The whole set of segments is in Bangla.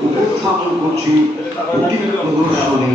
উপস্থাপন করছি প্রদর্শনী.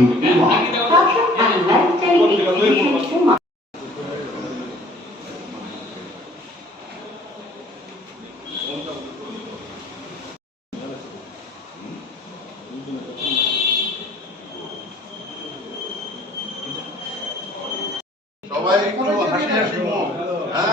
সবাই একটু হাসি হাসি হ্যাঁ?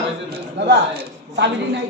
দাদা নাই।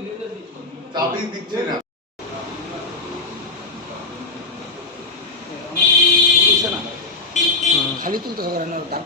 চাবি দিচ্ছি না তুলছে না খালি তুলতে হবে না ওটা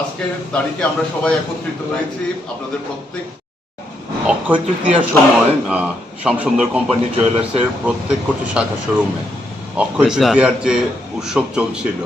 আজকের তারিখে আমরা সবাই একত্রিত হয়েছি আপনাদের প্রত্যেক অক্ষয় তৃতীয়ার সময় শ্যামসুন্দর কোম্পানি জুয়েলার্সের প্রত্যেক কোটি শাখা শোরুমে। অক্ষয় তৃতীয়ার যে উৎসব চলছিল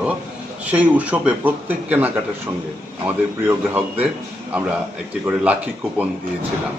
সেই উৎসবে প্রত্যেক কেনাকাটার সঙ্গে আমাদের প্রিয় গ্রাহকদের আমরা একটি করে লাকি কুপন দিয়েছিলাম।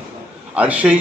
আর সেই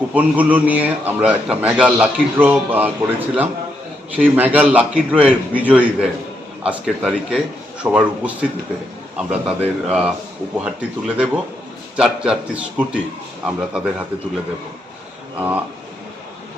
কুপনগুলো নিয়ে আমরা একটা মেগা লাকি ড্র করেছিলাম। সেই মেগা লাকি ড্রয়ের বিজয়ীদের আজকের তারিখে সবার উপস্থিতিতে আমরা তাদের উপহারটি তুলে দেব। চার চারটি স্কুটি আমরা তাদের হাতে তুলে দেব।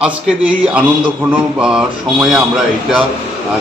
আজকের এই আনন্দঘন সময়ে আমরা এইটা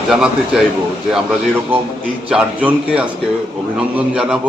জানাতে চাইব যে আমরা যেরকম এই চারজনকে আজকে অভিনন্দন জানাব,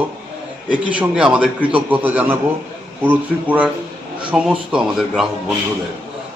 একই সঙ্গে আমাদের কৃতজ্ঞতা জানাব পুরো ত্রিপুরার সমস্ত আমাদের গ্রাহক বন্ধুদের।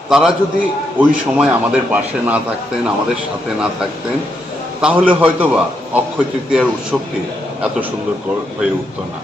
তারা যদি ওই সময় আমাদের পাশে না থাকতেন, আমাদের সাথে না থাকতেন, তাহলে হয়তোবা অক্ষয় তৃতীয়ার উৎসবটি এত সুন্দর হয়ে উঠতো না।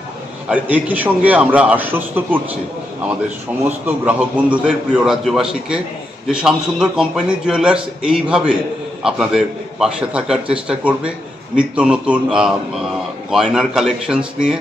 আর একই সঙ্গে আমরা আশ্বস্ত করছি আমাদের সমস্ত গ্রাহক বন্ধুদের, প্রিয় রাজ্যবাসীকে যে শ্যামসুন্দর কোম্পানি জুয়েলার্স এইভাবে আপনাদের পাশে থাকার চেষ্টা করবে। নিত্য নতুন গয়নার কালেকশনস নিয়ে,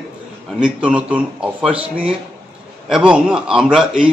নিত্য নতুন অফার্স নিয়ে। এবং আমরা এই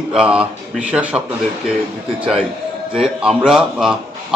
বিশ্বাস আপনাদেরকে দিতে চাই যে আমরা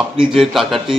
আপনি যে টাকাটি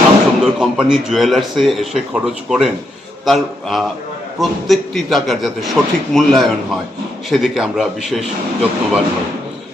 শ্যামসুন্দর কোম্পানি জুয়েলার্সে এসে খরচ করেন, তার প্রত্যেকটি টাকার যাতে সঠিক মূল্যায়ন হয়, সেদিকে আমরা বিশেষ যত্নবান হই।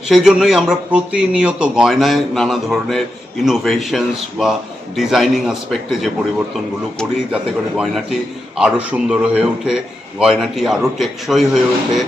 সেই জন্যই আমরা প্রতিনিয়ত গয়নায় নানা ধরনের ইনোভেশনস বা ডিজাইনিং আসপেক্টে যে পরিবর্তনগুলো করি, যাতে করে গয়নাটি আরও সুন্দর হয়ে ওঠে, গয়নাটি আরও টেকসই হয়ে ওঠে,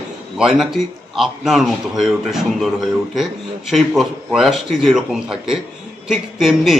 গয়নাটি আপনার মতো হয়ে ওঠে, সুন্দর হয়ে ওঠে। সেই প্রয়াসটি যেরকম থাকে, ঠিক তেমনি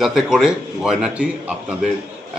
যাতে করে গয়নাটি আপনাদের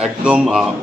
একদম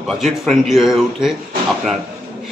বাজেট ফ্রেন্ডলি হয়ে ওঠে, আপনার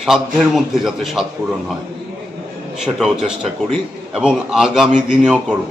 সাধ্যের মধ্যে যাতে স্বাদ পূরণ হয়। সেটাও চেষ্টা করি এবং আগামী দিনেও করব।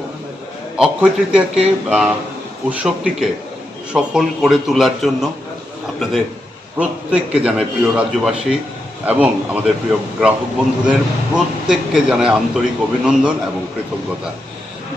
অক্ষয় তৃতীয়াকে উৎসবটিকে সফল করে তোলার জন্য আপনাদের প্রত্যেককে জানাই প্রিয় রাজ্যবাসী এবং আমাদের প্রিয় গ্রাহক বন্ধুদের প্রত্যেককে জানাই আন্তরিক অভিনন্দন এবং কৃতজ্ঞতা।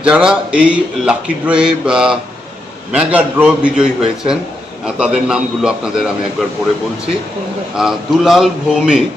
যারা এই লাকি ড্রয়ে বা মেগা ড্র বিজয়ী হয়েছেন তাদের নামগুলো আপনাদের আমি একবার পড়ে বলছি। দুলাল ভৌমিক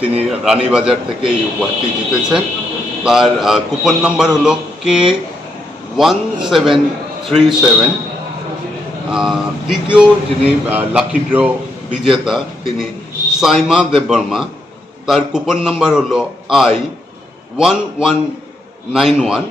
তিনি রানীবাজার থেকে এই উপহারটি জিতেছেন। তার কুপন নাম্বার হলো K one seven three seven. দ্বিতীয় যিনি লাকি ড্র বিজেতা, তিনি সাইমা দেববর্মা। তার কুপন নাম্বার হলো I one one nine one.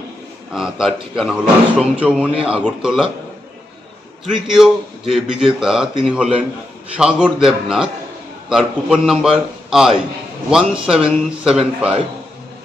তার ঠিকানা হলো আশ্রম চৌমনি আগরতলা। তৃতীয় যে বিজেতা, তিনি হলেন সাগর দেবনাথ। তার coupon number I one seven seven five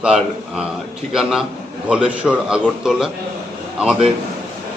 তার ঠিকানা ধলেশ্বর, আগরতলা। আমাদের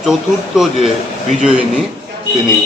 চতুর্থ যে বিজয়িনী, তিনি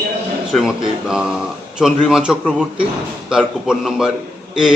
শ্রীমতী চন্দ্রিমা চক্রবর্তী, তার coupon number A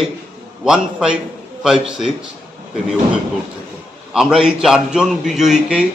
one five five six তিনি উদয়পুর থেকে। আমরা এই চারজন বিজয়ীকেই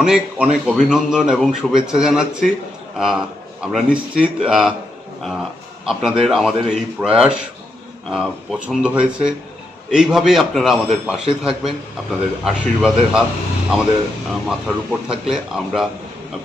অনেক অনেক অভিনন্দন এবং শুভেচ্ছা জানাচ্ছি। আমরা নিশ্চিত আপনাদের, আমাদের এই প্রয়াস পছন্দ হয়েছে। এইভাবেই আপনারা আমাদের পাশে থাকবেন, আপনাদের আশীর্বাদের হাত আমাদের মাথার উপর থাকলে আমরা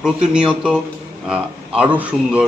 প্রতিনিয়ত আরও সুন্দর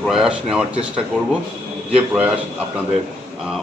প্রয়াস নেওয়ার চেষ্টা করব, যে প্রয়াস আপনাদের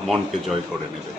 মনকে জয় করে নেবে।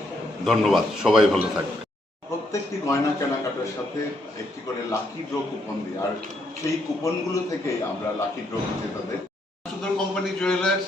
ধন্যবাদ, সবাই ভালো থাকবে প্রত্যেকটি গয়না কেনাকাটার সাথে একটি করে লাকি ড্র কুপন দিই, আর সেই কুপনগুলো থেকেই আমরা লাকি ড্র বিজেতাদের সুন্দর কোম্পানি জুয়েলার্স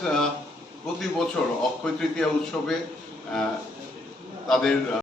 প্রতি বছর অক্ষয় তৃতীয়া উৎসবে তাদের